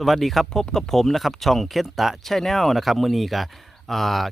สวัสดีครับพบกับผมนะครับช่องเคนตะชแนลนะครับมือนี้กับ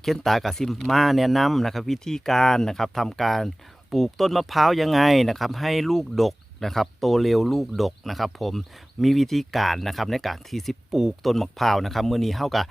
เคนตะกับซิมมาแนะนำนะครับวิธีการนะครับทำการปลูกต้นมะพร้าวยังไงนะครับให้ลูกดกนะครับโตเร็วลูกดกนะครับ ผมมีวิธีการนะครับในการที่สิปลูกต้นมะพร้าวนะครับมือนี้เท่ากับ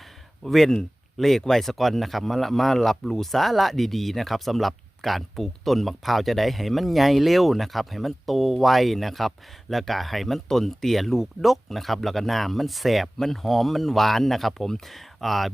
เว้นเลขไว้สกอนนะครับมามารับรูสาระดีๆนะครับสำหรับ การปลูกต้นมะพร้าวจะได้ให้มันใหญ่เร็วนะครับให้มันโตไวนะครับ แล้วก็ให้มันต้นเตี่ยลูกดกนะครับแล้วก็น้ำมันแสบมันหอมมันหวานนะครับผม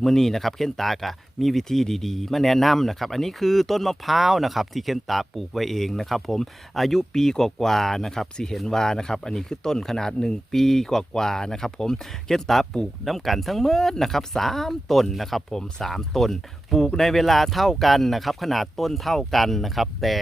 มื้อนี้นะครับเคนตากะมีวิธีดีๆ มาแนะนำนะครับ อันนี้คือต้นมะพร้าวนะครับ ที่เคนตาปลูกไว้เองนะครับ ผมอายุปีกว่าๆนะครับสิเห็นว่านะครับ อันนี้คือต้นขนาด 1 ปีกว่าๆนะครับ ผมเคนตาปลูกน้ำกันทั้งเมื่อนะครับสามต้นนะครับ ผมสามต้นปลูกในเวลาเท่ากันนะครับ ขนาดต้นเท่ากันนะครับ แต่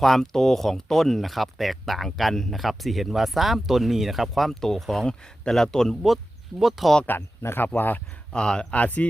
ความโตของต้นนะครับแตกต่างกันนะครับสิเห็นว่าสามต้นนี้นะครับ ความโตของแต่ละต้นบด บดทอกันนะครับว่าอาอาจสิ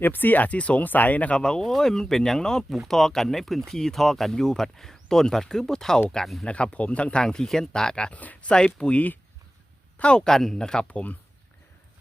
เอฟซีอาจสิสงสัยนะครับว่าโอ้ยมันเป็นอย่างน้อปลูกทอกันในพื้นที่ทอกันอยู่ผัดต้นผัดคือบ่เท่ากันนะครับ ผมทั้งทางที่เค้นตากะใส่ปุ๋ยเท่ากันนะครับผม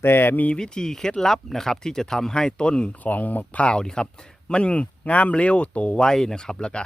แต่มีวิธีเคล็ดลับนะครับที่จะทำให้ต้นของมะพร้าวนี่ครับ มันงามเร็วโตไวนะครับแล้วก็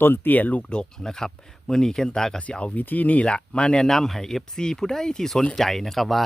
ต้นเตี้ยลูกดกนะครับเมื่อนี้เคนตาก็สิเอาวิธีนี้ละมาแนะนำให้ FC ผู้ใดที่สนใจนะครับว่า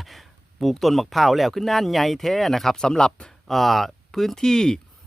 ปลูกต้นมะพร้าวแล้วขึ้นน่านใหญ่แท้นะครับสำหรับพื้นที่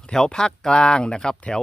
แถวภาคกลางนะครับ แถว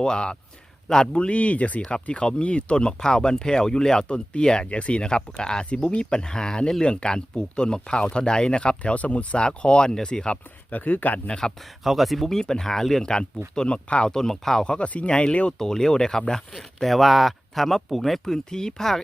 ลาดบุรีจังสี่ครับที่เขามีต้นมะพร้าวบ้านแพ้วอยู่แล้วต้นเตี้ยจังสี่นะครับก็อาจสิบ่มีปัญหาในเรื่องการปลูกต้นมะพร้าวเท่าใดนะครับ แถวสมุทรสาครจังสี่ครับก็คือกันนะครับ เขาก็สิบุมีปัญหาเรื่องการปลูกต้นมะพร้าวต้นมะพร้าวเขาก็สิใหญ่เร็วโตเร็วได้ครับนะแต่ว่าถ้ามาปลูกในพื้นที่ภาค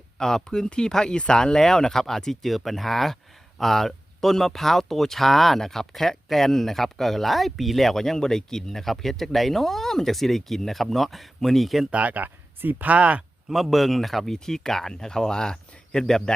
พื้นที่ภาคอีสานแล้วนะครับ อาจจะเจอปัญหา ต้นมะพร้าวโตช้านะครับ แคะแกนนะครับก็หลายปีแล้วก็ยังบ่ได้กินนะครับเฮ็ดจักใดเนาะมันจักสิได้กินนะครับเนาะมื้อนี้เคนตากะสิพามาเบิงนะครับวิธีการนะครับว่าเฮ็ดแบบใด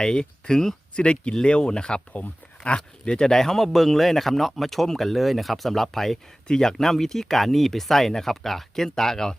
ถึงสิได้กินเร็วนะครับ ผมอะเดี๋ยวจะได้เฮามาเบิงเลยนะครับเนาะมาชมกันเลยนะครับสำหรับไผที่อยากนำวิธีการนี้ไปใส่นะครับกะเค้นตากับ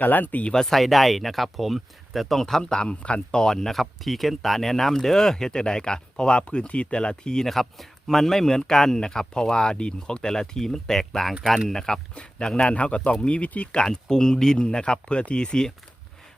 การันตีว่าใส่ได้นะครับ ผม แต่ต้องทำตามขั้นตอนนะครับ ที่เค้นตาแนะนำเด้อเฮ็ดจังไดกะเพราะว่าพื้นที่แต่ละทีนะครับ มันไม่เหมือนกันนะครับ เพราะว่าดินของแต่ละทีมันแตกต่างกันนะครับ ดังนั้นเขาก็ต้องมีวิธีการปรุงดินนะครับ เพื่อที่สิ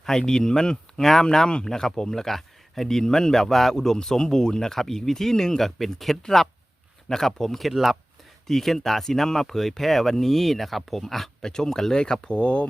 ให้ดินมันงามน้ำนะครับ ผมแล้วก็ให้ดินมันแบบว่าอุดมสมบูรณ์นะครับ อีกวิธีหนึ่งก็เป็นเคล็ดลับนะครับ ผมเคล็ดลับที่เคนตาสีน้ำมาเผยแพร่วันนี้นะครับ ผมอะไปชมกันเลยครับ ผม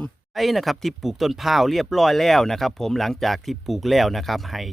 นะครับที่ปลูกต้นพร้าวเรียบร้อยแล้วนะครับ ผมหลังจากที่ปลูกแล้วนะครับให้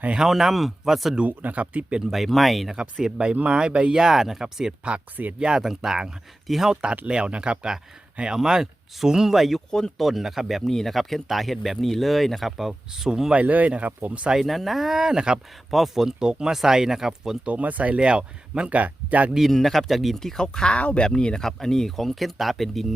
ให้เฮานำวัสดุนะครับที่เป็นใบไม้นะครับ เศษใบไม้ใบหญ้านะครับ เศษผักเศษหญ้าต่างๆ ที่เฮาตัดแล้วนะครับก็ให้เอามาสุมไว้ยุโคนต้นนะครับ แบบนี้นะครับเคนตาเฮ็ดแบบนี้เลยนะครับเอาสุมไว้เลยนะครับ ผมใส่นาๆนะครับพอฝนตกมาใส่นะครับ ฝนตกมาใส่แล้ว มันก็จากดินนะครับจากดินที่ขาวๆแบบนี้นะครับ อันนี้ของเคนตาเป็นดิน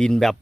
ดินแบบ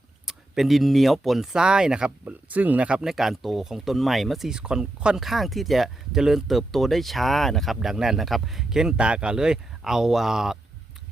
เป็นดินเหนียวปนทรายนะครับ ซึ่งนะครับในการโตของต้นใหม่มันสิค่อนค่อนข้างที่จะเจริญเติบโตได้ช้านะครับ ดังนั้นนะครับ เคนตาก็เลยเอาอา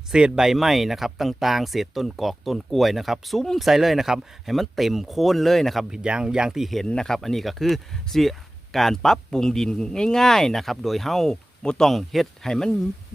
เศษใบไม้นะครับต่างๆ เศษต้นกอกต้นกล้วยนะครับซุ้มใส่เลยนะครับ ให้มันเต็มโคนเลยนะครับอย่างอย่างที่เห็นนะครับ อันนี้ก็คือสิการปรับปรุงดินง่าย ๆนะครับ โดยเฮา บ่ต้องเฮ็ดให้มัน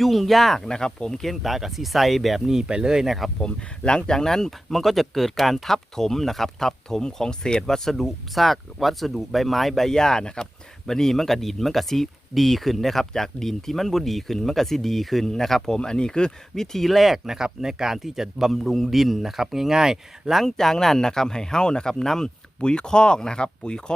ยุ่งยากนะครับ ผมเคียงตากับซีไซแบบนี้ไปเลยนะครับ ผมหลังจากนั้นมันก็จะเกิดการทับถมนะครับ ทับถมของเศษวัสดุซากวัสดุใบไม้ใบหญ้านะครับบัดนี้มันก็ดินมันก็สิดีขึ้นนะครับ จากดินที่มันบ่ดีขึ้นมันก็สิดีขึ้นนะครับ ผมอันนี้คือวิธีแรกนะครับในการที่จะบำรุงดินนะครับง่ายๆ หลังจากนั้นนะครับให้เฮ้านะครับนำ ปุ๋ยคอกนะครับ ปุ๋ยค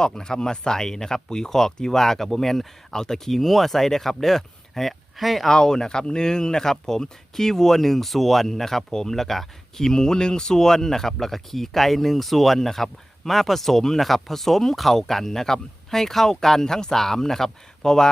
อกนะครับมาใส่นะครับ ปุ๋ยคอกที่ว่ากับโบแมนเอาตะขี้งัวใส่ได้ครับ เด้อให้ให้เอานะครับหนึ่งนะครับ ผมขี้วัวหนึ่งส่วนนะครับ ผมแล้วก็ขี้หมูหนึ่งส่วนนะครับแล้วก็ขี้ไก่หนึ่งส่วนนะครับ มาผสมนะครับ ผสมเข้ากันนะครับ ให้เข้ากันทั้งสามนะครับ เพราะว่า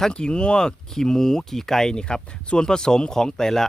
ทั้งขี้งัวขี้หมูขี้ไก่นี่ครับส่วนผสมของแต่ละ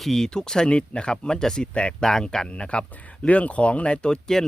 ขี้ทุกชนิดนะครับ มันจะสิแตกต่างกันนะครับ เรื่องของไนโตรเจน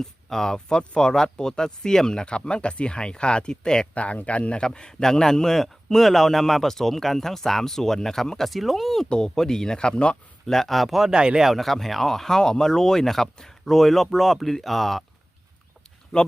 ฟอสฟอรัสโพแทสเซียมนะครับมันกับสิไฮค่าที่แตกต่างกันนะครับดังนั้นเมื่อเมื่อเรานำมาผสมกันทั้ง 3 ส่วนนะครับมันกับสิลงโตพอดีนะครับเนาะและอ่าพอได้แล้วนะครับให้เอาเฮาออกมาโรยนะครับโรยรอบๆอ่า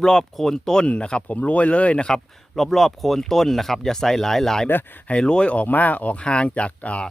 รอบโคนต้นนะครับ ผมโรยเลยนะครับ รอบๆโคนต้นนะครับ อย่าใส่หลายๆเด้อให้โรยออกมาออกห่างจากอ่า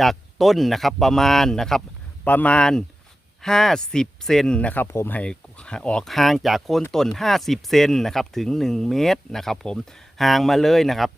จากต้นนะครับประมาณนะครับประมาณ 50 เซนนะครับผมให้ออกห่างจากโคนต้น 50 เซนนะครับถึง 1 เมตรนะครับผมห่างมาเลยนะครับ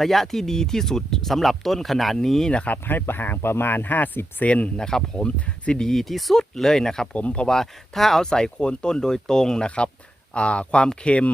ระยะที่ดีที่สุดสำหรับต้นขนาดนี้นะครับให้ห่างประมาณ 50 เซนนะครับผมสิดีที่สุดเลยนะครับผมเพราะว่าถ้าเอาใส่โคนต้นโดยตรงนะครับความเค็ม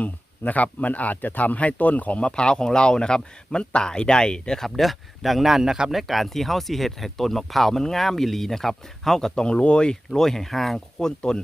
นะครับ มันอาจจะทำให้ต้นของมะพร้าวของเรานะครับ มันตายได้เด้อครับ เด้อดังนั้นนะครับ ในการที่เฮาสิเฮ็ดให้ต้นมะพร้าวมันงามอีหลีนะครับเฮาก็ต้องโรยโรยให้ห่างโคนต้น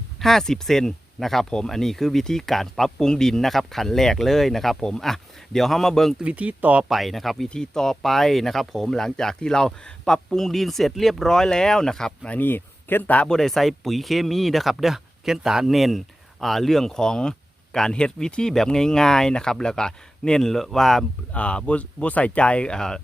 50 เซนนะครับผมอันนี้คือวิธีการปรับปรุงดินนะครับ ขันแรกเลยนะครับ ผมอะเดี๋ยวเรามาเบิ่งวิธีต่อไปนะครับ วิธีต่อไปนะครับ ผมหลังจากที่เราปรับปรุงดินเสร็จเรียบร้อยแล้วนะครับอันนี้เคนตาบ่ได้ใส่ปุ๋ยเคมีนะครับ เด้อเคนตาเน้นอ่เรื่องของ การเฮ็ดวิธีแบบง่ายๆนะครับแล้วก็เน้นว่าอ่าบ่ใส่ใจอ่า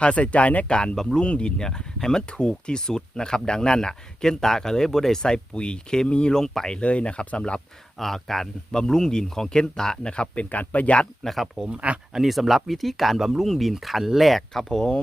ค่าใส่ใจายในการบำรุงดินเนี่ยให้มันถูกที่สุดนะครับดังนั้นอะเคนตาก็เลยบ่ได้ใส่ปุ๋ยเคมีลงไปเลยนะครับสำหรับอ่าการบำรุงดินของเคนตานะครับเป็นการประหยัดนะครับผมอะอันนี้สำหรับวิธีการบำรุงดินขั้นแรกครับผม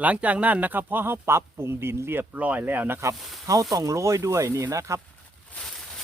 หลังจากนั้นนะครับพอเฮาปรับปรุงดินเรียบร้อยแล้วนะครับเฮาต้องโรยด้วยนี่นะครับ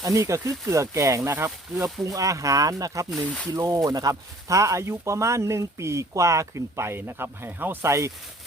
อันนี้ก็คือเกลือแกงนะครับ เกลือปรุงอาหารนะครับ1กิโลนะครับ ถ้าอายุประมาณ 1 ปีกว่าขึ้นไปนะครับ ให้เฮาใส่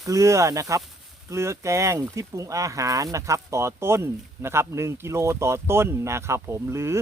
เกลือนะครับเกลือแกงที่ปรุงอาหารนะครับต่อต้นนะครับ1กิโลต่อต้นนะครับผมหรือ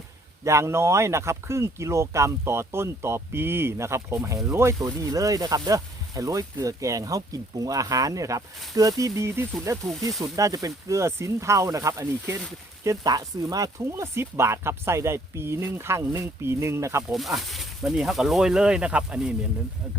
อย่างน้อยนะครับครึ่งกิโลกรัมต่อต้นต่อปีนะครับผมให้โรยตัวนี้เลยนะครับเด้อ ให้โรยเกลือแกงเฮากินปรุงอาหารเนี่ยครับเกลือที่ดีที่สุดและถูกที่สุดน่าจะเป็นเกลือสินเทานะครับ อันนี้เคนเคนตะซื้อมาถุงละสิบบาทครับใส่ได้ปีหนึ่งครั้งหนึ่งปีหนึ่งนะครับ ผมอะวันนี้เขาก็โรยเลยนะครับ อันนี้เนี่ย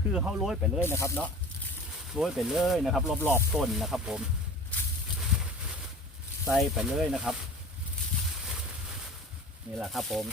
คือเขาโรยไปเลยนะครับเนาะโรยไปเลยนะครับ รอบๆต้นนะครับ ผม ใส่ไปเลยนะครับ นี่แหละครับผม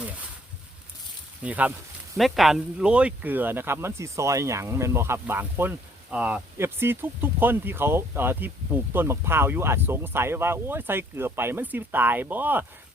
นี่นี่ครับ ในการโรยเกลือนะครับมันสีซอยหยังแมนบ่ครับบางคนเอฟซีทุกทุกๆคนที่เขาที่ปลูกต้นมะพร้าวอยู่อาจสงสัยว่าโอ้ยใส่เกลือไปมันสิตายบ่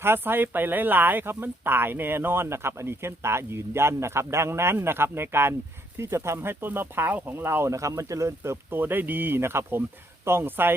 ถ้าใส่ไปหลายๆครับมันตายแน่นอนนะครับ อันนี้เข่นตายืนยันนะครับ ดังนั้นนะครับในการที่จะทำให้ต้นมะพร้าวของเรานะครับ มันจเจริญเติบโตได้ดีนะครับ ผมต้องใส่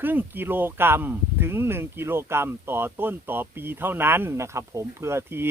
ครึ่งกิโลกรัมถึง 1 กิโลกรัมต่อต้นต่อปีเท่านั้นนะครับ ผมเพื่อที่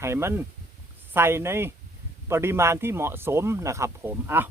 ให้มันใส่ใน ปริมาณที่เหมาะสมนะครับ ผมอ้าว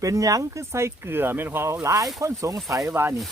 เป็นหยังคือใส่เกลือแม่นพอหลายคนสงสัยว่านี่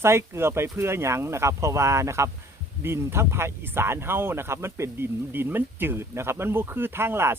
ใส่เกลือไปเพื่อหยังนะครับ เพราะว่านะครับ ดินทั้งภาคอีสานเฮานะครับ มันเป็นดินดินมันจืดนะครับ มันบ่คือทางลาด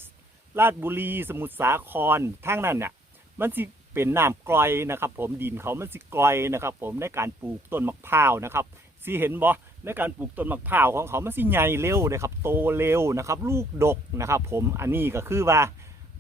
ราชบุรีสมุทรสาครทางนั้นเนี่ยมันสิเป็นน้ำกร่อยนะครับ ผมดินเขามันสิกร่อยนะครับ ผมในการปลูกต้นมะพร้าวนะครับสิเห็นบ่ ในการปลูกต้นมะพร้าวของเขามันสิใหญ่เร็วนะครับ โตเร็วนะครับ ลูกดกนะครับ ผมอันนี้ก็คือว่า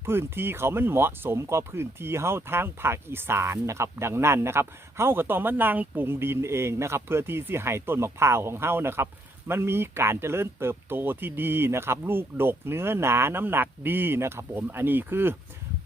พื้นที่เขามันเหมาะสมกว่าพื้นที่เฮาทางภาคอีสานนะครับ ดังนั้นนะครับเฮาก็ต้องมานั่งปรุงดินเองนะครับ เพื่อที่สิให้ต้นมะพร้าวของเฮานะครับ มันมีการเจริญเติบโตที่ดีนะครับ ลูกดกเนื้อหนาน้ำหนักดีนะครับ ผมอันนี้คือ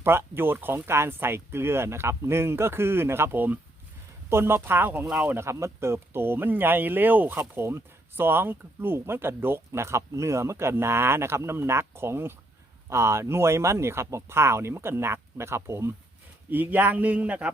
ประโยชน์ของการใส่เกลือนะครับหนึ่งก็คือนะครับผม ต้นมะพร้าวของเรานะครับ มันเติบโตมันใหญ่เร็วครับผมสองลูกมันกระดกนะครับเนื้อมันกระหนานะครับน้ำหนักของอ่าหน่วยมันนี่ครับมะพร้าวนี่มันก็หนักนะครับผมอีกอย่างหนึ่งนะครับ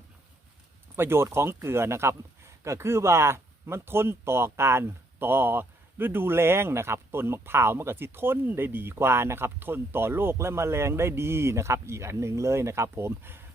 ประโยชน์ของเกลือนะครับ ก็คือว่ามันทนต่อการต่อฤดูแล้งนะครับต้นมะพร้าวมันก็สิทนได้ดีกว่านะครับ ทนต่อโรคและแมลงได้ดีนะครับ อีกอันหนึ่งเลยนะครับผม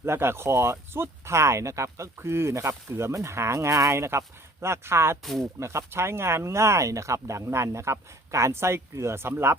แล้วก็คอสุดท้ายนะครับก็คือนะครับเกลือมันหาง่ายนะครับราคาถูกนะครับใช้งานง่ายนะครับดังนั้นนะครับ การใส่เกลือสำหรับ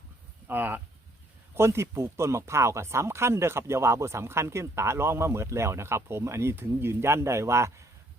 คนที่ปลูกต้นมะพร้าวก็สำคัญเด้อครับอย่าว่าบ่สำคัญขึ้นตาลองมาเหมือดแล้วนะครับ ผมอันนี้ถึงยืนยันได้ว่า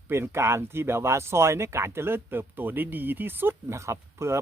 เป็นการที่แบบว่าซอยในการจเจริญเติบโตได้ดีที่สุดนะครับ เพื่อ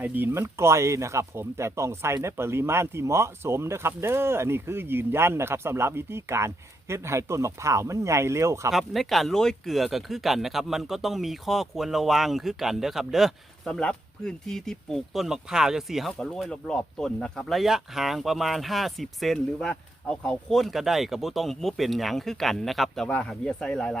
ให้ดินมันกร่อยนะครับ ผมแต่ต้องใส่ในปริมาณที่เหมาะสมนะครับ เด้ออันนี้คือยืนยันนะครับสำหรับวิธีการเฮ็ดให้ต้นมะพร้าวมันใหญ่เร็วครับรบในการโรยเกลือก็คือกันนะครับ มันก็ต้องมีข้อควรระวังคือกันเด้อครับ เด้อสำหรับพื้นที่ที่ปลูกต้นมะพร้าวจังซี่เฮาก็โรยรอบๆต้นนะครับ ระยะห่างประมาณ 50 เซนหรือว่าเอาเขาโค่นก็ได้กับบ่ต้องมุเป็นหยังคือกันนะครับ แต่ว่าหากอย่าใส่หล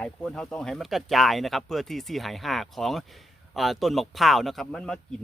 ายๆโค่นเขาต้องให้มันกระจายนะครับ เพื่อที่สิใหายหาของ ต้นมะพร้าวนะครับ มันมากิน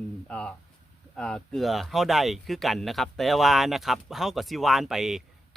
เกลือเฮาได้คือกันนะครับ แต่ว่านะครับเฮาก็สิหวานไป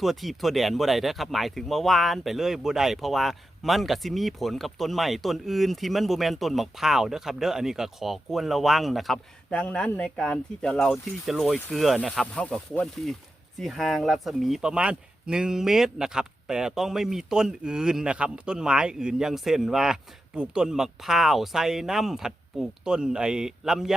ทั่วทีบทั่วแดนบ่ได้นะครับหมายถึงว่าวานไปเลยบ่ได้เพราะว่ามันก็สิมีผลกับต้นไม้ต้นอื่น ที่มันบ่แมนต้นมะพร้าวเด้อครับเด้ออันนี้ก็ขอควรระวังนะครับ ดังนั้นในการที่จะเราที่จะโรยเกลือนะครับเฮาก็ควรที่สิห่างรัศมีประมาณ 1 เมตรนะครับ แต่ต้องไม่มีต้นอื่นนะครับ ต้นไม้อื่นอย่างเช่นว่า ปลูกต้นมะพร้าวใส่น้ำผัด ลูกต้นไอ้ลำไย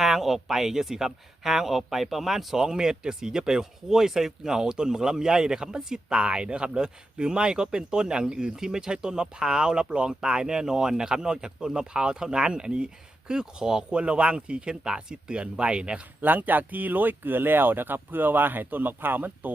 ห่างออกไปจังสิครับห่างออกไปประมาณ 2 เมตรจังสิจะไปห้วยใส่เหงาต้นมะลำไยนะครับมันสิตายนะครับเด้อหรือไม่ก็เป็นต้นอย่างอื่นที่ไม่ใช่ต้นมะพร้าวรับรองตายแน่นอนนะครับ นอกจากต้นมะพร้าวเท่านั้น อันนี้คือขอควรระวังทีเค้นตาสิเตือนไว้นะครับหลังจากที่โรยเกลือแล้วนะครับ เพื่อว่าให้ต้นมะพร้าวมันโต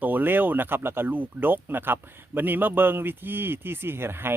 โตเร็วนะครับ แล้วก็ลูกดกนะครับบันนี้มาเบิงวิธีที่สิเห็ดให้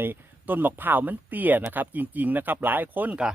ต้นมะพร้าวมันเตี้ยนะครับ จริง ๆ นะครับ หลายคนก็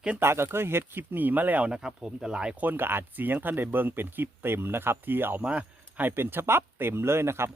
เคนตาก็เคยเฮ็ดคลิปนี้มาแล้วนะครับ ผมแต่หลายคนก็อาจสิยังท่านได้เบิ่งเป็นคลิปเต็มนะครับ ที่เอามาให้เป็นฉบับเต็มเลยนะครับ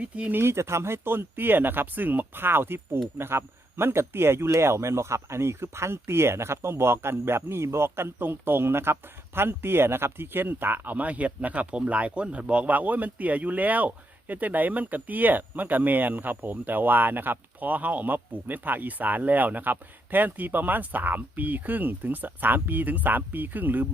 วิธีนี้จะทำให้ต้นเตี้ยนะครับ ซึ่งมะพร้าวที่ปลูกนะครับ มันก็เตี้ยอยู่แล้วแม่นบ่ครับ อันนี้คือพันเตี้ยนะครับ ต้องบอกกันแบบนี้บอกกันตรงๆนะครับ พันเตี้ยนะครับที่เค้นตาเอามาเฮ็ดนะครับ ผมหลายคนบอกว่าโอ้ยมันเตี้ยอยู่แล้ว เฮ็ดจังไดมันก็เตี้ยมันก็แมนครับผมแต่ว่านะครับพอเฮาออกมาปลูกในภาคอีสานแล้วนะครับแทนที่ประมาณ 3 ปีครึ่งถึง 3 ปีถึง 3 ปีครึ่ง หรือ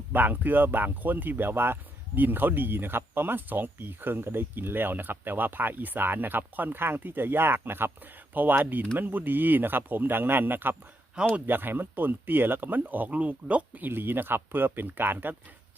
บางเทือบางคนที่แบบว่าดินเขาดีนะครับประมาณ 2 ปีครึ่งก็ได้กินแล้วนะครับแต่ว่าภาคอีสานนะครับค่อนข้างที่จะยากนะครับเพราะว่าดินมันบ่ดีนะครับผมดังนั้นนะครับเฮาอยากให้มันต้นเตี้ยแล้วก็มันออกลูกดกอีหลีนะครับเพื่อเป็นการก็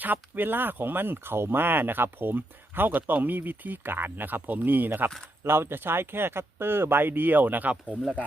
ชับเวลาของมันเข้ามานะครับ ผมเฮาก็ต้องมีวิธีการนะครับ ผมนี่นะครับ เราจะใช้แค่คัตเตอร์ใบเดียวนะครับ ผมแล้วก็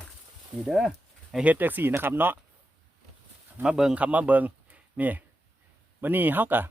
นี่เด้อให้เฮ็ดจังสี่นะครับ เนาะมาเบิงครับมาเบิงนี่วันนี้เฮาก็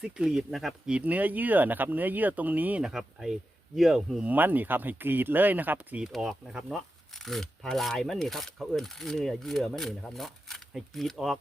สิกรีดนะครับกรีดเนื้อเยื่อนะครับ เนื้อเยื่อตรงนี้นะครับ ไอเยื่อหุ่มมันนี่ครับ ให้กรีดเลยนะครับ กรีดออกนะครับเนาะนี่ทลายมันนี่ครับเขาเอิ้นเนื้อเยื่อมันนี่นะครับ เนาะให้กรีดออก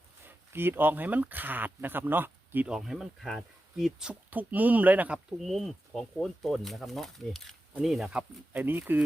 กรีดออกให้มันขาดนะครับเนาะ กรีดออกให้มันขาดกรีดทุกทุกมุมเลยนะครับ ทุกมุมของโคนต้นนะครับเนาะนี่อันนี้นะครับอันนี้คือ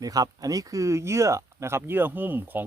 นี่ครับอันนี้คือเยื่อนะครับเยื่อหุ้มของ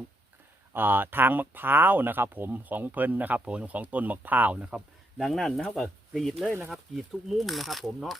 อาทางมะพร้าวนะครับ ผมของเพิ่นนะครับผมของต้นมะพร้าวนะครับ ดังนั้นนะครับก็กรีดเลยนะครับกรีดทุกมุมนะครับ ผมเนาะ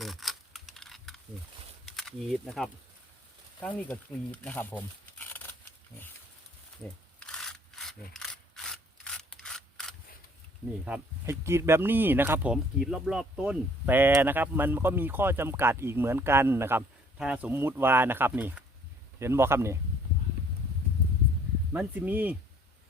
นี่นี่กรีดนะครับข้างนี้ก็กรีดนะครับ ผมนี่นี่ นี่ครับให้กรีดแบบนี้นะครับ ผมกรีดรอบๆต้น แต่นะครับ มันก็มีข้อจำกัดอีกเหมือนกันนะครับ ถ้าสมมุติว่านะครับนี่ เห็นบอกครับนี่ มันจะมี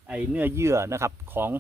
ไอเนื้อเยื่อนะครับ ของ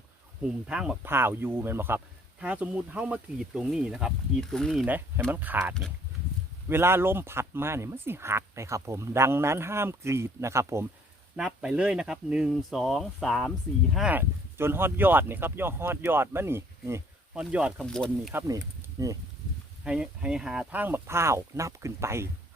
หุ่มทางมะพร้าวอยู่แม่นบอกครับ ถ้าสมมุติเฮามากรีดตรงนี้นะครับกรีดตรงนี้นะให้มันขาดนี่เวลาลมพัดมาเนี่ยมันสิหักเลยครับ ผมดังนั้นห้ามกรีดนะครับ ผมนับไปเลยนะครับหนึ่งสองสามสี่ห้า จนฮอดยอดนี่ครับยอดฮอดยอดมันนี่นี่ฮอดยอดข้างบนนี่ครับนี่นี่ให้ให้หาทางมะพร้าวนับขึ้นไป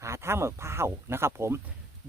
หาทางมะพร้าวนะครับ ผม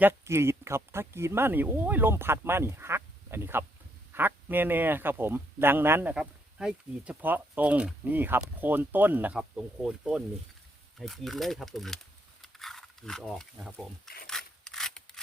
ย่ากรีดครับ ถ้ากรีดมานี่โอ้ยลมพัดมานี่หัก อันนี้ครับหักแน่ๆครับ ผมดังนั้นนะครับ ให้กรีดเฉพาะตรงนี่ครับ โคนต้นนะครับ ตรงโคนต้นนี่ให้กรีดเลยครับตรงนี้กรีดออกนะครับ ผม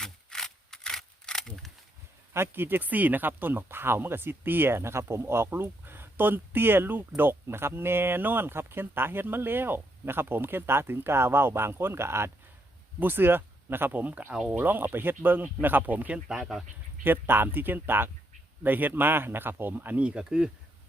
นี่นี่ ถ้ากรีดจักซี่นะครับต้นมะพร้าวมันก็สิเตี้ยนะครับ ผมออกลูกต้นเตี้ยลูกดกนะครับ แน่นอนครับเค้นตาเฮ็ดมาแล้วนะครับ ผมเค้นตาถึงกาเว้าบางคนก็อาจบูเสือนะครับ ผมก็เอาล่องเอาไปเฮ็ดเบิ้งนะครับ ผมเค้นตาก็เฮ็ดตามที่เค้นตาได้เฮ็ดมานะครับ ผมอันนี้ก็คือ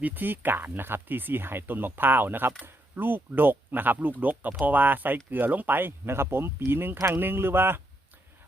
วิธีการนะครับที่สีให้ต้นมะพร้าวนะครับ ลูกดกนะครับ ลูกดกก็เพราะว่าใส่เกลือลงไปนะครับ ผมปีหนึ่งครั้งหนึ่งหรือว่า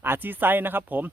อาจจะใส่นะครับ ผม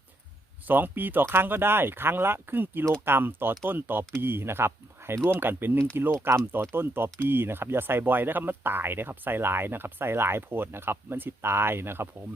สองปีต่อครั้งก็ได้ ครั้งละครึ่งกิโลกรัมต่อต้นต่อปีนะครับ ให้ร่วมกันเป็นหนึ่งกิโลกรัมต่อต้นต่อปีนะครับ อย่าใส่บ่อยนะครับมันตายนะครับ ใส่หลายนะครับ ใส่หลายโพดนะครับ มันสิตายนะครับผม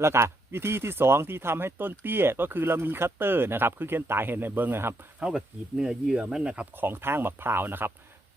แล้วก็วิธีที่สองที่ทำให้ต้นเตี้ยก็คือเรามีคัตเตอร์นะครับ คือเขียนตายเห็นในเบิ้งนะครับเท่ากับกรีดเนื้อเยื่อมันนะครับของทางมะพร้าวนะครับ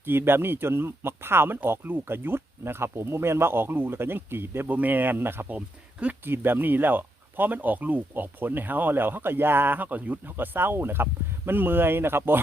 กรีดแบบนี้จนมะพร้าวมันออกลูกกระยุดนะครับ ผมโมเมนว่าออกลูกแล้วก็ยังกรีดได้โมเมนนะครับ ผม คือกรีดแบบนี้แล้ว พอมันออกลูกออกผลให้เฮาแล้วเฮาก็ยาเฮาก็ยุดเฮาก็เศร้านะครับ มันเมื่อยนะครับบ่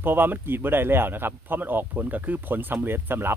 เพราะว่ามันกีดบ่ได้แล้วนะครับเพราะมันออกผลก็คือผลสำเร็จสำหรับ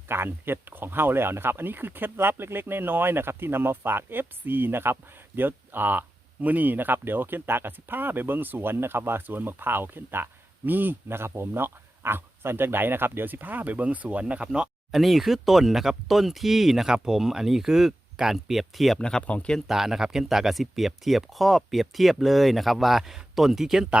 การเฮ็ดของเฮาแล้วนะครับ อันนี้คือเคล็ดลับเล็ก ๆ น้อยๆนะครับ ที่นำมาฝาก FC นะครับ เดี๋ยวอ่ามื้อนี้นะครับเดี๋ยวเคนตากับสิพาไปเบิ่งสวนนะครับว่าสวนมะพร้าวเคนตามีนะครับ ผมเนาะอ้าวสันจากไหนนะครับเดี๋ยวสิพาไปเบิ่งสวนนะครับเนาะอันนี้คือต้นนะครับต้นที่นะครับ ผมอันนี้คือ การเปรียบเทียบนะครับของเคียนตานะครับเคียนตากับสิเปรียบเทียบข้อเปรียบเทียบเลยนะครับ ว่าต้นที่เคียนตา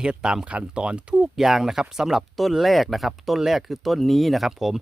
เฮ็ดตามขั้นตอนทุกอย่างนะครับสำหรับต้นแรกนะครับ ต้นแรกคือต้นนี้นะครับ ผม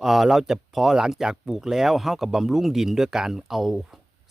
เเราจะพอหลังจากปลูกแล้วเฮากับบำรุงดินด้วยการเอา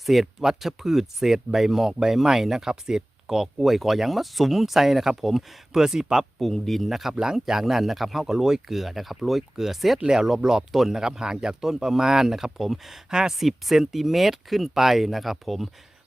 เศษวัชพืช เศษใบหมอกใบไม้นะครับ เศษ กอกล้วยกอหยังมาสุมใส่นะครับ ผมเพื่อสิปรับปรุงดินนะครับ หลังจากนั้นนะครับเฮาก็โรยเกลือนะครับโรยเกลือเสร็จแล้วรอบๆต้นนะครับ ห่างจากต้นประมาณนะครับ ผม 50เซนติเมตรขึ้นไปนะครับผม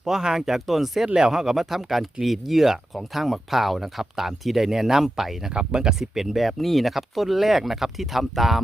พอห่างจากต้นเสร็จแล้วเฮาก็มาทำการกรีดเยื่อของทางมะพร้าวนะครับ ตามที่ได้แนะนำไปนะครับมันก็สิเป็นแบบนี้นะครับ ต้นแรกนะครับที่ทำตาม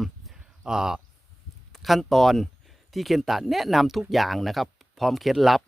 ขั้นตอนที่เคนตาแนะนำทุกอย่างนะครับ พร้อมเคล็ดลับ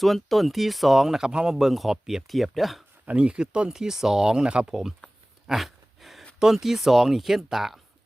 ส่วนต้นที่สองนะครับเฮามาเบิงขอเปรียบเทียบเด้ออันนี้คือต้นที่สองนะครับผมอะต้นที่สองนี่เข็นตะ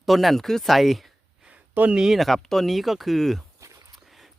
ต้นนั่นคือใส่ต้นนี้นะครับ ต้นนี้ก็คือ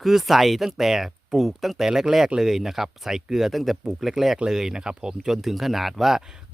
คือใส่ตั้งแต่ปลูกตั้งแต่แรก ๆ เลยนะครับ ใส่เกลือตั้งแต่ปลูกแรก ๆ เลยนะครับ ผมจนถึงขนาดว่า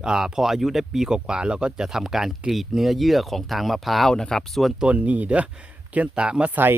อาพออายุได้ปีกว่าๆเราก็จะทำการกรีดเนื้อเยื่อของทางมะพร้าวนะครับ ส่วนต้นนี้เด้อเข็นตะมาใส่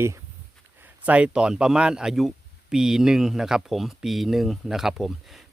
ใส่ตอนประมาณอายุ ปีหนึ่งนะครับ ผมปีหนึ่งนะครับ ผม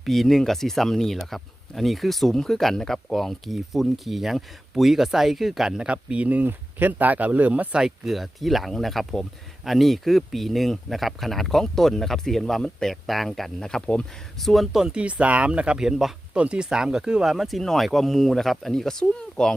ปีหนึ่งกับซีซัมนี่แหละครับ อันนี้คือสุมคือกันนะครับกองขี่ฝุ่นขี่ยังปุ๋ยกับใส่คือกันนะครับ ปีหนึ่งเค้นตากับเริ่มมาใส่เกลือที่หลังนะครับ ผมอันนี้คือปีหนึ่งนะครับ ขนาดของต้นนะครับสิเห็นว่ามันแตกต่างกันนะครับ ผมส่วนต้นที่สามนะครับเห็นบ่ต้นที่สามก็คือว่ามันสิหน่อยกว่ามูนะครับ อันนี้ก็ซุ้มกอง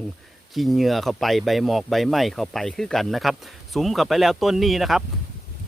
ขี้เหงื่อเข้าไปใบหมอกใบไม้เข้าไปคือกันนะครับซุ้มเข้าไปแล้วต้นนี้นะครับ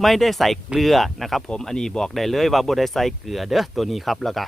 ไม่ได้ใส่เกลือนะครับผมอันนี้บอกได้เลยว่าบ่ได้ใส่เกลือเด้อตัวนี้ครับแล้วก็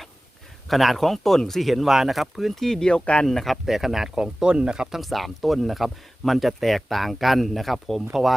ขนาดของต้นที่เห็นว่านะครับพื้นที่เดียวกันนะครับ แต่ขนาดของต้นนะครับทั้ง 3 ต้นนะครับ มันจะแตกต่างกันนะครับ ผมเพราะว่า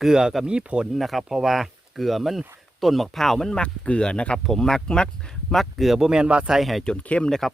เกลือก็มีผลนะครับ เพราะว่าเกลือมันต้นมะพร้าวมันมักเกลือนะครับ ผมมักมักมักเกลือโบแมนว่าใส่ให้จนเข้มนะครับ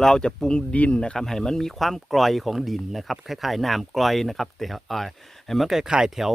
เราจะปรุงดินนะครับให้มันมีความกร่อยของดินนะครับคล้ายๆน้ำกร่อยนะครับแต่อ่าให้มันคล้ายๆแถว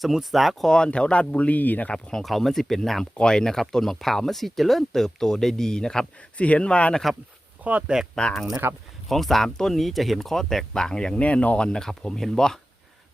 สมุทรสาครแถวราชบุรีนะครับของเขามันสิเป็นน้ำกอยนะครับต้นมะพร้าวมันสิเจริญเติบโตได้ดีนะครับสิเห็นว่านะครับข้อแตกต่างนะครับของสามต้นนี้จะเห็นข้อแตกต่างอย่างแน่นอนนะครับ ผมเห็นบ่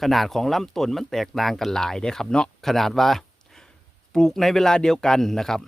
ขนาดของลำต้นมันแตกต่างกันหลายเด้ครับเนาะขนาดว่าปลูกในเวลาเดียวกันนะครับ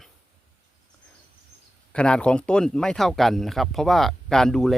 ขนาดของต้นไม่เท่ากันนะครับ เพราะว่าการดูแล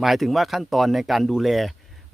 หมายถึงว่าขั้นตอนในการดูแล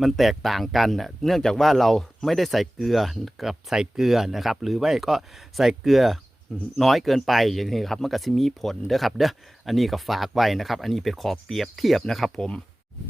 มันแตกต่างกัน เนื่องจากว่าเราไม่ได้ใส่เกลือกับใส่เกลือนะครับ หรือไม่ก็ใส่เกลือน้อยเกินไปอย่างนี้ครับมันก็สิมีผลเด้อครับเด้ออันนี้ก็ฝากไว้นะครับ อันนี้เป็นขอเปรียบเทียบนะครับ ผม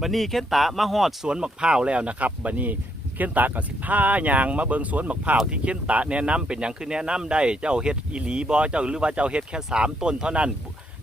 บันนี้เคนตามาฮอดสวนมะพร้าวแล้วนะครับบันนี้เคนตากับสิผ้ายางมาเบิงสวนมะพร้าวที่เคนตาแนะนำเป็นอย่างคือแนะนำได้เจ้าเฮ็ดอีหลีบอเจ้าหรือว่าเจ้าเฮ็ดแค่สามต้นเท่านั้น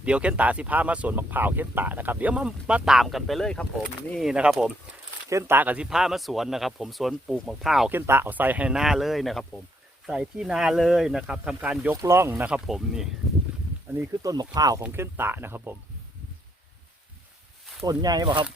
เดี๋ยวเคนตาสิผ้ามาสวนมะพร้าวเคนตานะครับ เดี๋ยวมามาตามกันไปเลยครับผมนี่นะครับผม เข็นตากับที่ผ้ามาสวนนะครับ ผมสวนปลูกมะพร้าวเข็นตาเอาใส่ให้หน้าเลยนะครับ ผมใส่ที่นาเลยนะครับทำการยกล่องนะครับ ผมนี่ อันนี้คือต้นมะพร้าวของเข็นตานะครับ ผมต้นใหญ่ป่ะครับ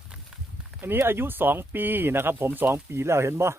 อันนี้อายุสองปีนะครับ ผมสองปีแล้วเห็นบ่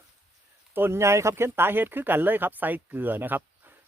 ต้นใหญ่ครับเข็นตาเฮ็ดคือกันเลยครับ ใส่เกลือนะครับ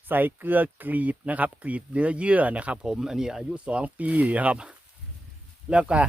ใส่เกลือกรีดนะครับ กรีดเนื้อเยื่อนะครับ ผมอันนี้อายุสองปีนะครับ แล้วก็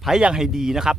ไผ่ยังให้ดีนะครับ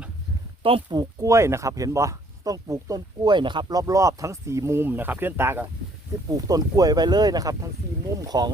ต้องปลูกกล้วยนะครับ เห็นบ่ต้องปลูกต้นกล้วยนะครับ รอบๆทั้งสี่มุมนะครับเพื่อนตากะที่ปลูกต้นกล้วยไว้เลยนะครับ ทั้งสี่มุมของ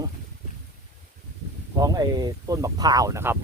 ของไอ้ต้นมะพร้าวนะครับ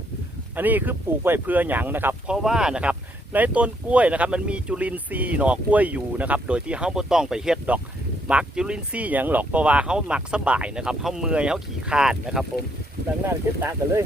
อันนี้คือปลูกไว้เพื่อหยังนะครับ เพราะว่านะครับ ในต้นกล้วยนะครับ มันมีจุลินทรีย์หน่อกล้วยอยู่นะครับ โดยที่เฮาบ่ต้องไปเฮ็ดดอกหมักจุลินทรีย์หยังหรอกเพราะว่าเฮาหมักสบายนะครับเฮาเมื่อยเฮาขี้คานนะครับ ผมดังนั้นเพื่อนตากันเลย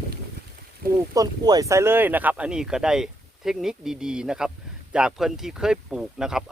ปลูกต้นกล้วยใส่เลยนะครับ อันนี้ก็ได้ เทคนิคดีๆนะครับ จากเพิ่นที่เคยปลูกนะครับ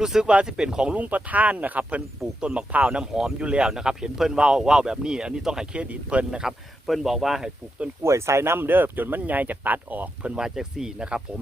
รู้สึกว่าที่เป็นของลุงประท่านนะครับ เพิ่นปลูกต้นมะพร้าวน้ำหอมอยู่แล้วนะครับ เห็นเพิ่นว้าว้าแบบนี้ อันนี้ต้องให้เครดิตเพิ่นนะครับ เพิ่นบอกว่าให้ปลูกต้นกล้วยใส่น้ำเด้อจนมันใหญ่จากตัดออกเพิ่นว่าจังซี่นะครับ ผม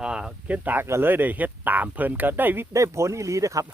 อ่าเคนตาก็เลยได้เฮ็ดตามเพิ่นก็ได้วิได้ผลอีหลีเด้อครับ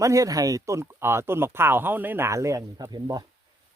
มันเฮ็ดให้ต้นต้นมะพร้าวเฮาในหนาแรงนะครับ เห็นบ่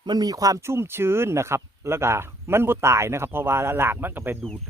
มันมีความชุ่มชื้นนะครับ แล้วก็มันบ่ตายนะครับ เพราะว่าหลากมันก็ไปดูด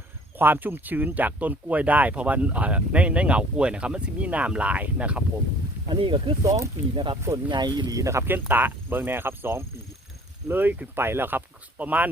ความชุ่มชื้นจากต้นกล้วยได้ เพราะว่าในในเหงากล้วยนะครับ มันสิมีน้ำหลายนะครับผม อันนี้ก็คือสองปีนะครับต้นใหญ่อีหลีนะครับเข็นตะเบิ่งแน่ครับสองปี เลยขึ้นไปแล้วครับ ประมาณ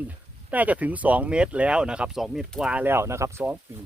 น่าจะถึงสองเมตรแล้วนะครับสองเมตรกว่าแล้วนะครับสองปี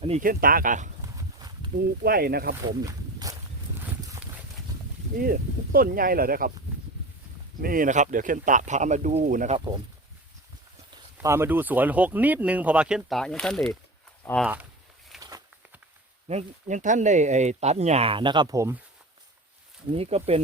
อันนี้เข็นตะกะปลูกไว้นะครับ ผมนี่ต้นใหญ่เลยนะครับ นี่นะครับ เดี๋ยวเคนตะพามาดูนะครับ ผม พามาดูสวนหกนิดนึงเพราะว่าเคนตะยังท่านได้อ่ายังยังท่านได้ไอ้ตัดหญ้านะครับ ผมอันนี้ก็เป็น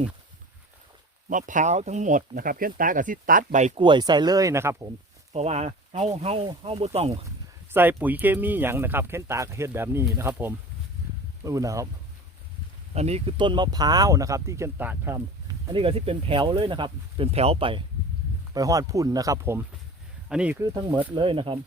มะพร้าวทั้งหมดนะครับเคนตากับที่ตัดใบกล้วยใส่เลยนะครับ ผม เพราะว่าเฮาเฮาเฮาบ่ต้องใส่ปุ๋ยเคมีอย่างนะครับเคนตากเฮ็ดแบบนี้นะครับ ผมดูนะครับ อันนี้คือต้นมะพร้าวนะครับ ที่เคนตาทำอันนี้ก็ที่เป็นแถวเลยนะครับ เป็นแถวไป ไปฮอดพุ่นนะครับ ผม อันนี้คือทั้งหมดเลยนะครับ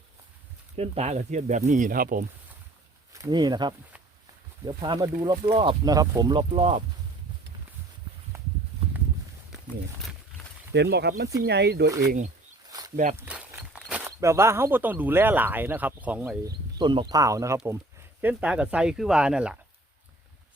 เคนตากับเทียดแบบนี้นะครับ ผม นี่นะครับ เดี๋ยวพามาดูรอบๆนะครับ ผมรอบๆนี่เห็นบอกครับมันสิใหญ่โดยเองแบบ แบบว่าเขาบ่ต้องดูแลหลายนะครับ ของไอ้ต้นมะพร้าวนะครับ ผมเช่นตากับไซคือว่านั่นแหละ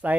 ใส่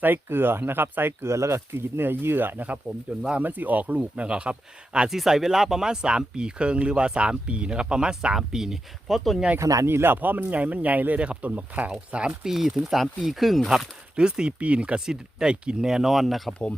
ใส่เกลือนะครับใส่เกลือแล้วก็กรีดเนื้อเยื่อนะครับ ผมจนว่ามันสิออกลูกนะครับ อาจสิใส่เวลาประมาณ 3 ปีครึ่งหรือว่า 3 ปีนะครับ ประมาณ 3 ปีนี่เพราะต้นใหญ่ขนาดนี้แล้วเพราะมันใหญ่มันใหญ่เลยได้ครับต้นมะพร้าว3ปีถึง 3 ปีครึ่งครับหรือ 4 ปีนี่ก็สิได้กินแน่นอนนะครับ ผม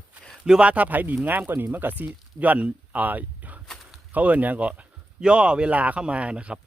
หรือว่าถ้าไผดินงามกว่านี้มันก็สิย่อนอ่าเขาเอิ้นหยังก็ย่อเวลาเข้ามานะครับ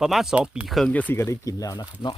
ประมาณ 2 ปีครึ่งจะสิก็ได้กินแล้วนะครับเนาะ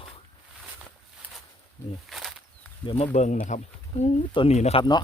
นี่เดี๋ยวมาเบิ่งนะครับ ตัวนี้นะครับเนาะ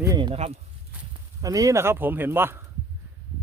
นี่นะครับ อันนี้นะครับผมเห็นว่า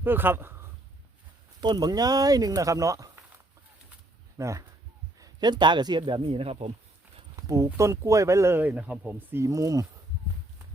เพื่อครับ ต้นบางย้ายหนึ่งนะครับเนาะนะเช่นตากับเสียดแบบนี้นะครับ ผมปลูกต้นกล้วยไว้เลยนะครับ ผมสี่มุม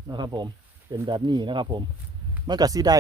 นะครับ ผมเป็นแบบนี้นะครับ ผมมันก็สิได้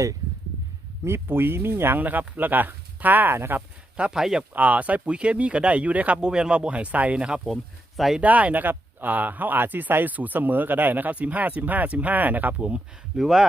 มีปุ๋ยมีหยังนะครับ แล้วก็ถ้านะครับ ถ้าไผอยากใส่ปุ๋ยเคมีก็ได้อยู่ได้ครับโบเวนว่าโบหายใส่นะครับ ผมใส่ได้นะครับ อ่าเฮาอาจสิใส่สูตรเสมอก็ได้นะครับสิบห้าสิบห้าสิบห้านะครับผมหรือว่า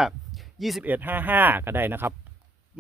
ยี่สิบเอ็ดห้าห้าก็ได้นะครับ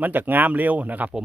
มันจะงามเร็วนะครับ ผม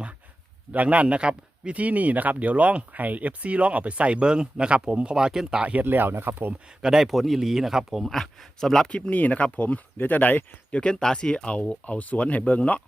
ดังนั้นนะครับวิธีนี้นะครับเดี๋ยวลองให้ FC ลองเอาไปใส่เบิ้งนะครับผมเพราะว่าเก้นตาเฮ็ดแล้วนะครับผมก็ได้ผลอีหลีนะครับผมอะสำหรับคลิปนี้นะครับผมเดี๋ยวจะได้เดี๋ยวเก้นตาสิเอาเอาสวนให้เบิ้งเนาะ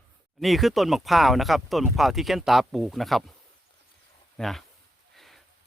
นี่คือต้นมะพร้าวนะครับต้นมะพร้าวที่เก้นตาปลูกนะครับเนะ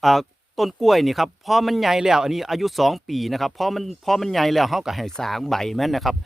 อ่า ต้นกล้วยนี่ครับพอมันใหญ่แล้ว อันนี้อายุ 2 ปีนะครับพอมันพอมันใหญ่แล้วเขาก็ให้สางใบมันนะครับ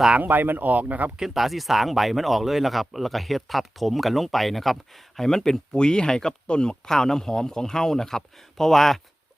สางใบมันออกนะครับเก้นตาสิสางใบมันออกเลยนะครับ แล้วก็เฮ็ดทับถมกันลงไปนะครับให้มันเป็นปุ๋ยให้กับต้นมะพร้าวน้ำหอมของเฮานะครับ เพราะว่า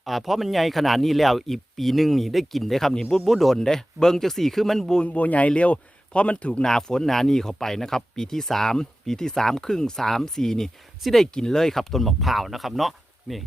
อ่าเพราะมันใหญ่ขนาดนี้แล้วอีกปีหนึ่งนี่ได้กินได้ครับนี่บุบุโดนได้เบิ่งจักสี่คือมันบูบูใหญ่เร็วเพราะมันถูกหนาฝนหนานี่เข้าไปนะครับ ปีที่สามปีที่สามครึ่งสามสี่นี่สิได้กินเลยครับต้นมะพร้าวนะครับเนาะนี่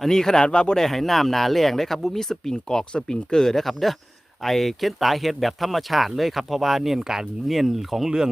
อันนี้ขนาดว่าบ่ได้ให้น้ำหนาแรงได้ครับบ่มีสปริงกอกสปริงเกอร์นะครับเด้อไอเค้นตาเฮ็ดแบบธรรมชาติเลยครับเพราะว่าเน้นการเน้นของเรื่อง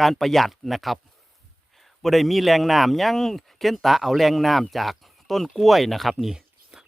การประหยัดนะครับบ่ได้มีแรงน้ำยังเค้นตาเอาแรงน้ำจากต้นกล้วยนะครับนี่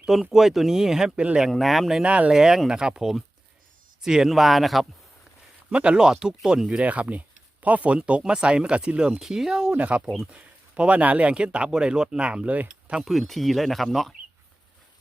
ต้นกล้วยตัวนี้ให้เป็นแหล่งน้ำในหน้าแล้งนะครับ ผมสิเห็นว่านะครับมันก็หลอดทุกต้นอยู่ได้ครับนี่พอฝนตกมาใส่มันก็สิเริ่มเขียวนะครับ ผม เพราะว่าหนาแรงเค้นตาบ่ได้รดน้ำเลย ทั้งพื้นที่เลยนะครับเนาะ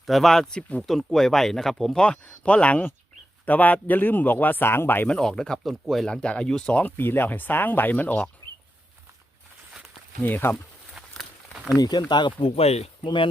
แต่ว่าสิปลูกต้นกล้วยไว้นะครับ ผมเพราะเพราะหลัง แต่ว่าอย่าลืมบอกว่าสางใบมันออกนะครับต้นกล้วยหลังจากอายุสองปีแล้วให้สางใบมันออก นี่ครับ อันนี้เขี้ยนตากับปลูกไว้โมเมน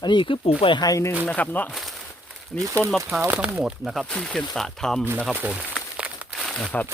อันนี้คือปลูกไว้ไฮนึงนะครับ เนาะอันนี้ต้นมะพร้าวทั้งหมดนะครับ ที่เขี้ยนตาทำนะครับ ผมนะครับ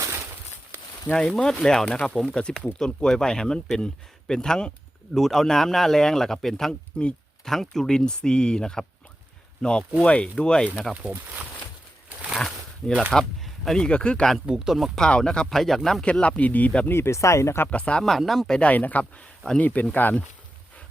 ใหญ่เมื่อแล้วนะครับ ผมกับสิปลูกต้นกล้วยไว้ให้มันเป็น เป็นทั้งดูดเอาน้ำหน้าแรงแล้วก็เป็นทั้งมีทั้งจุลินทรีย์นะครับ หน่อกล้วยด้วยนะครับผมนี่แหละครับ อันนี้ก็คือการปลูกต้นมะพร้าวนะครับใครอยากน้ำเคล็ดลับดีๆ แบบนี้ไปใส่นะครับก็สามารถนำไปได้นะครับ อันนี้เป็นการ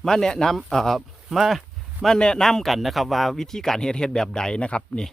มาแนะนำเอ่อมามาแนะนำกันนะครับ ว่าวิธีการเฮ็ดเฮ็ดแบบใดนะครับ นี่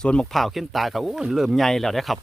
ส่วนมะพร้าวเข็นตาก็โอ้เริ่มใหญ่แล้วนะครับ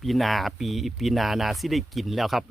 ปีนาปีปีนานาสิได้กินแล้วครับ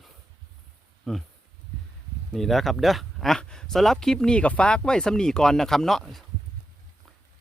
นี่นะครับเด้ออะสำหรับคลิปนี้ก็ฝากไว้สำนีก่อนนะครับเนาะ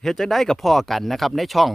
เฮ็ดจะได้กับพ่อกันนะครับในช่อง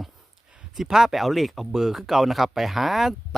สิพาไปเอาเลขเอาเบอร์คือเก่านะครับ ไปหา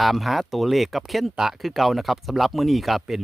ตามหาตัวเลขกับเค้นตะคือเก่านะครับสำหรับมื้อนี้ก็เป็น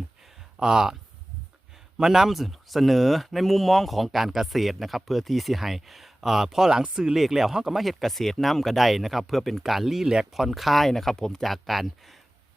อ่ามานำเสนอในมุมมองของการเกษตรนะครับ เพื่อที่สิให้อ่าพอหลังซื้อเลขแล้วเฮาก็มาเฮ็ดเกษตรนํก็ได้นะครับ เพื่อเป็นการรีแลกผ่อนคลายนะครับ ผมจากการ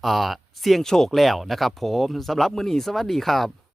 อ่าเสี่ยงโชคแล้วนะครับ ผมสำหรับมื้อนี้สวัสดีครับ